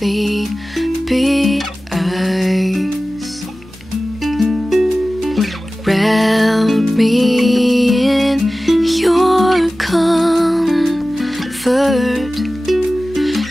the eyes. Wrap me in your comfort.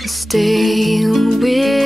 Stay with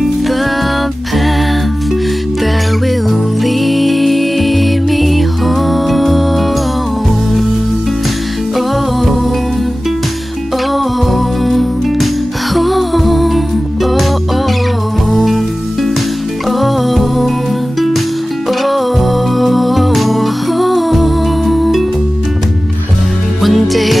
day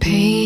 Paint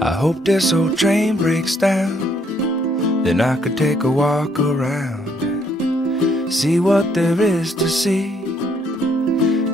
I hope this old train breaks down. Then I could take a walk around. See what there is to see.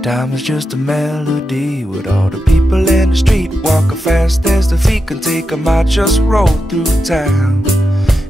Time is just a melody with all the people in the street walking fast as the feet can take 'em. I just roll through town.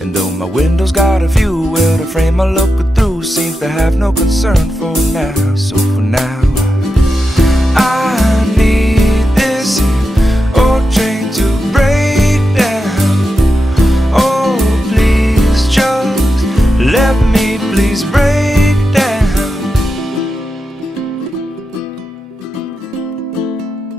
And though my window's got a view, well, the frame I'm looking through seems to have no concern for now. So for now,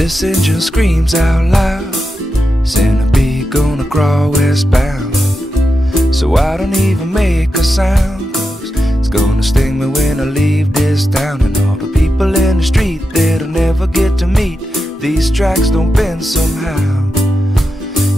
this engine screams out loud. Centipede gonna crawl westbound. So I don't even make a sound. Cause it's gonna sting me when I leave this town. And all the people in the street that I'll never get to meet. These tracks don't bend somehow.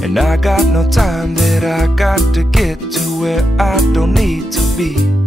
And I got no time that I got to get to where I don't need to be.